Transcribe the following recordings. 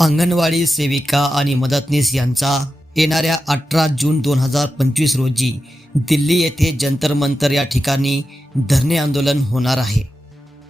अंगणवाडी सेविका आणि मदतनीस यांचा येणाऱ्या अठरा जून दोन हजार पंचवीस रोजी दिल्ली येथे जंतर मंतर या ठिकाणी धरणे आंदोलन होणार आहे.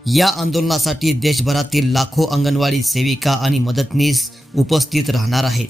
या आंदोलनासाठी देशभरातील लाखो अंगणवाडी सेविका आणि मदतनीस उपस्थित राहणार आहेत.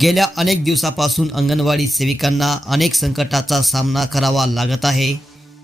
गेल्या अनेक दिवसापासून अंगणवाडी सेविकांना अनेक संकटाचा सामना करावा लागत आहे.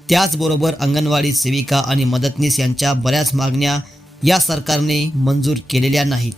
त्याचबरोबर अंगणवाडी सेविका आणि मदतनीस यांच्या बऱ्याच मागण्या या सरकारने मंजूर केलेल्या नाहीत.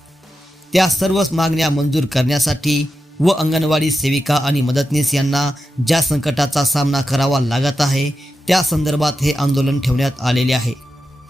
त्या सर्वच मागण्या मंजूर करण्यासाठी व अंगणवाडी सेविका आणि मदतनीस यांना ज्या संकटाचा सामना करावा लागत आहे त्या संदर्भात हे आंदोलन ठेवण्यात आलेले आहे.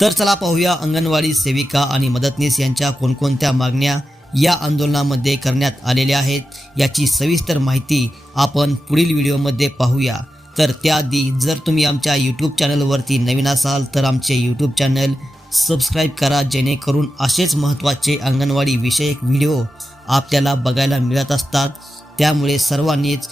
तर चला पाहूया अंगणवाडी सेविका आणि मदतनीस यांच्या कोणकोणत्या मागण्या या आंदोलनामध्ये करण्यात आलेल्या आहेत याची सविस्तर माहिती आपण पुढील व्हिडिओमध्ये पाहूया. तर त्याआधी जर तुम्ही आमच्या यूट्यूब चॅनलवरती नवीन असाल तर आमचे यूट्यूब चॅनल सबस्क्राईब करा जेणेकरून असेच महत्त्वाचे अंगणवाडी विषयक व्हिडिओ आपल्याला बघायला मिळत असतात. त्यामुळे सर्वांनीच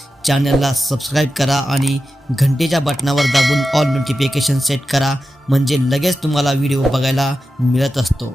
चॅनलला सबस्क्राईब करा आणि घंटेच्या बटनावर दाबून ऑल नोटिफिकेशन सेट करा म्हणजे लगेच तुम्हाला व्हिडिओ बघायला मिळत असतो.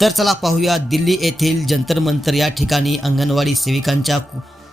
तर चला पाहूया दिल्ली येथील जंतर मंतर या ठिकाणी अंगणवाडी सेविकांच्या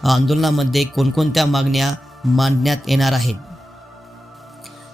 आंदोलनामध्ये कोणकोणत्या मागण्या मांडण्यात येणार आहेत?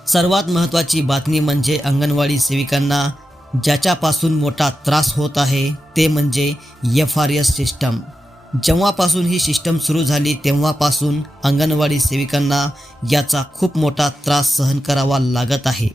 सर्वात महत्त्वाची बातमी म्हणजे अंगणवाडी सेविकांना ज्याच्यापासून मोठा त्रास होत आहे ते म्हणजे एफ आर एस सिस्टम जेव्हापासून ही सिस्टम सुरू झाली तेव्हापासून अंगणवाडी सेविकांना याचा खूप मोठा त्रास सहन करावा लागत आहे.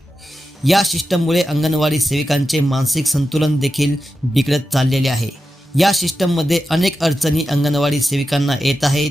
या सिस्टममुळे अंगणवाडी सेविकांचे मानसिक संतुलन देखील बिघडत चाललेले आहे. या सिस्टममध्ये अनेक अडचणी अंगणवाडी सेविकांना येत आहेत.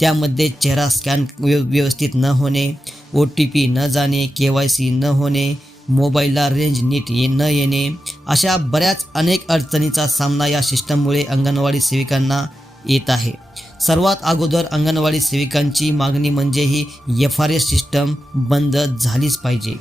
त्यामध्ये चेहरा स्कॅन व्यव व्यवस्थित न होणे ओ टी पी न जाणे के वाय सी न होणे मोबाईलला रेंज नीट ये न येणे अशा बऱ्याच अनेक अडचणीचा सामना या सिस्टममुळे अंगणवाडी सेविकांना येत आहे. सर्वात अगोदर अंगणवाडी सेविकांची मागणी म्हणजे ही एफ आर एस सिस्टम बंद झालीच पाहिजे.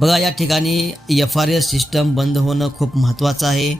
बघा या ठिकाणी एफ आर एस सिस्टम बंद होणं खूप महत्त्वाचं आहे.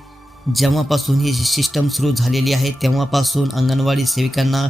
जेव्हापासून ही सिस्टम सुरू झालेली आहे तेव्हापासून अंगणवाडी सेविकांना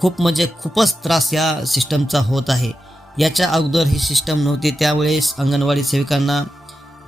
खूप म्हणजे खूपच त्रास या सिस्टमचा होत आहे. याच्या अगोदर ही सिस्टम नव्हती. त्यावेळेस अंगणवाडी सेविकांना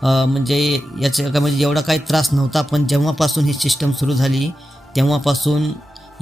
म्हणजे याच्या म्हणजे एवढा काही त्रास नव्हता पण जेव्हापासून ही सिस्टम सुरू झाली तेव्हापासून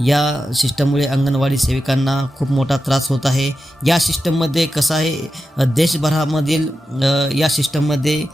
या सिस्टममुळे अंगणवाडी सेविकांना खूप मोठा त्रास होत आहे. या सिस्टममध्ये कसं आहे देशभरामधील या सिस्टममध्ये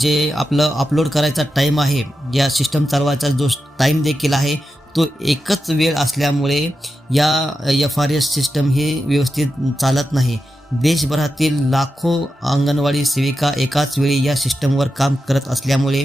जे आपलं अपलोड करायचा टाईम आहे या सिस्टम चालवायचा जो टाईम देखील आहे तो एकच वेळ असल्यामुळे या एफ आर एस सिस्टम ही व्यवस्थित चालत नाही. देशभरातील लाखो अंगणवाडी सेविका एकाच वेळी या सिस्टमवर काम करत असल्यामुळे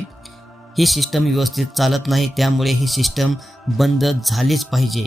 ही सिस्टम व्यवस्थित चालत नाही त्यामुळे ही सिस्टम बंद झालीच पाहिजे.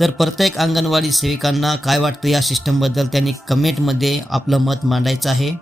तर प्रत्येक अंगणवाडी सेविकांना काय वाटतं या सिस्टमबद्दल त्यांनी कमेंटमध्ये आपलं मत मांडायचं आहे.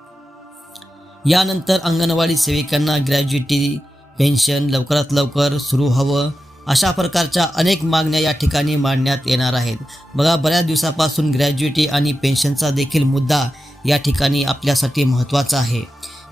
यानंतर अंगणवाडी सेविकांना ग्रॅज्युटी पेन्शन लवकरात लवकर सुरू हवं. अशा प्रकारच्या अनेक मागण्या या ठिकाणी मांडण्यात येणार आहेत. बघा बऱ्याच दिवसापासून ग्रॅज्युएटी आणि पेन्शनचा देखील मुद्दा या ठिकाणी आपल्यासाठी महत्त्वाचा आहे.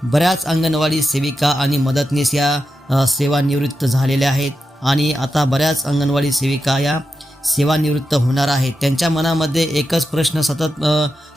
बऱ्याच अंगणवाडी सेविका आणि मदतनीस या सेवानिवृत्त झालेल्या आहेत आणि आता बऱ्याच अंगणवाडी सेविका या सेवानिवृत्त होणार आहेत. त्यांच्या मनामध्ये एकच प्रश्न सतत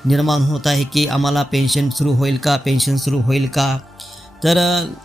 निर्माण होत आहे की आम्हाला पेन्शन सुरू होईल का? पेन्शन सुरू होईल का? तर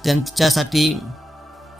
त्यांच्यासाठी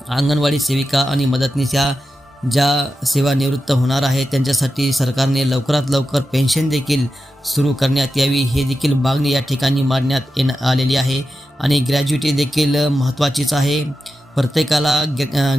अंगणवाडी सेविका आणि मदतनीस या ज्या सेवानिवृत्त होणार आहे त्यांच्यासाठी सरकारने लवकरात लवकर पेन्शन देखील सुरू करण्यात यावी. हे देखील मागणी या ठिकाणी मांडण्यात येण आलेली आहे आणि ग्रॅज्युटी देखील महत्त्वाचीच आहे. प्रत्येकाला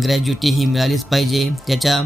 ग्रॅज्युटी ही मिळालीच पाहिजे. त्याच्या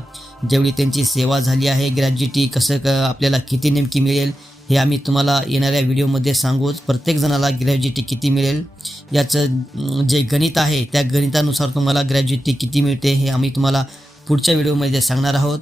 जेवढी त्यांची सेवा झाली आहे ग्रॅज्युटी कसं क आपल्याला किती नेमकी मिळेल हे आम्ही तुम्हाला येणाऱ्या व्हिडिओमध्ये सांगूच प्रत्येकजणाला ग्रॅज्युएटी ग्रॅज्युटी किती मिळेल? याचं जे गणित आहे त्या गणितानुसार तुम्हाला ग्रॅज्युटी किती मिळते हे आम्ही तुम्हाला पुढच्या व्हिडिओमध्ये सांगणार आहोत.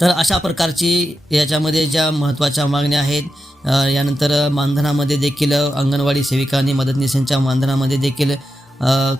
तर अशा प्रकारची याच्यामध्ये ज्या महत्त्वाच्या मागण्या आहेत यानंतर मानधनामध्ये देखील अंगणवाडी सेविका आणि मदतनीसांच्या मानधनामध्ये देखील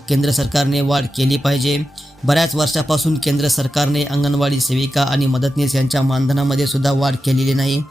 केंद्र सरकारने वाढ केली पाहिजे. बऱ्याच वर्षापासून केंद्र सरकारने अंगणवाडी सेविका आणि मदतनीस यांच्या मानधनामध्ये सुद्धा वाढ केलेली नाही.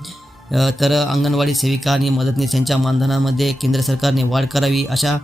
तर अंगणवाडी सेविका आणि मदतनीस यांच्या मानधनामध्ये केंद्र सरकारने वाढ करावी अशा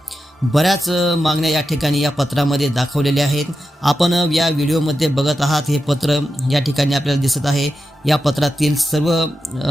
बऱ्याच मागण्या या ठिकाणी या पत्रामध्ये दाखवलेल्या आहेत. आपण या व्हिडिओमध्ये बघत आहात हे पत्र या ठिकाणी आपल्याला दिसत आहे. या पत्रातील सर्व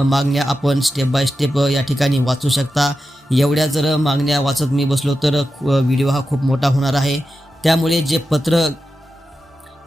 मागण्या आपण स्टेप बाय स्टेप या ठिकाणी वाचू शकता. एवढ्या जर मागण्या वाचत मी बसलो तर व्हिडिओ हा खूप मोठा होणार आहे. त्यामुळे जे पत्र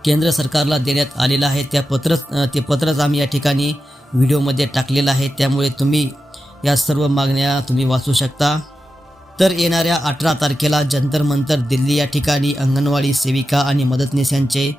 केंद्र सरकारला देण्यात आलेलं आहे त्या पत्र ते पत्रच आम्ही या ठिकाणी व्हिडिओमध्ये टाकलेलं आहे. त्यामुळे तुम्ही या सर्व मागण्या तुम्ही वाचू शकता. तर येणाऱ्या अठरा तारखेला जंतर मंतर दिल्ली या ठिकाणी अंगणवाडी सेविका आणि मदतनीस यांचे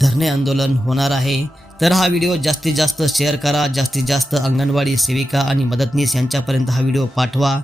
धरणे आंदोलन होणार आहे. तर हा व्हिडिओ जास्तीत जास्त शेअर करा. जास्तीत जास्त अंगणवाडी सेविका आणि मदतनीस यांच्यापर्यंत हा व्हिडिओ पाठवा.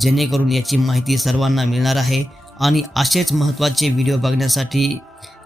जेणेकरून याची माहिती सर्वांना मिळणार आहे. आणि असेच महत्त्वाचे व्हिडिओ बघण्यासाठी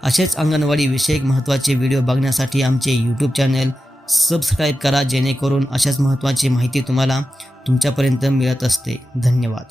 असेच अंगणवाडी विषयक महत्त्वाचे व्हिडिओ बघण्यासाठी आमचे यूट्यूब चॅनल सबस्क्राईब करा जेणेकरून अशाच महत्त्वाची माहिती तुम्हाला तुमच्यापर्यंत मिळत असते. धन्यवाद.